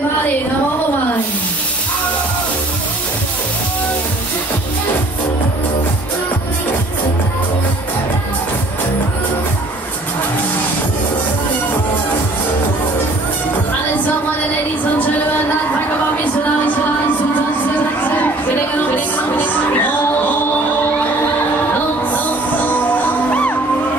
Everybody, come on.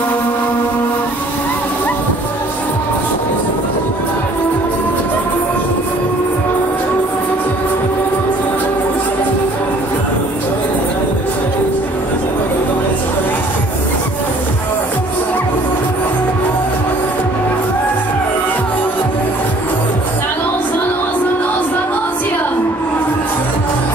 Oh.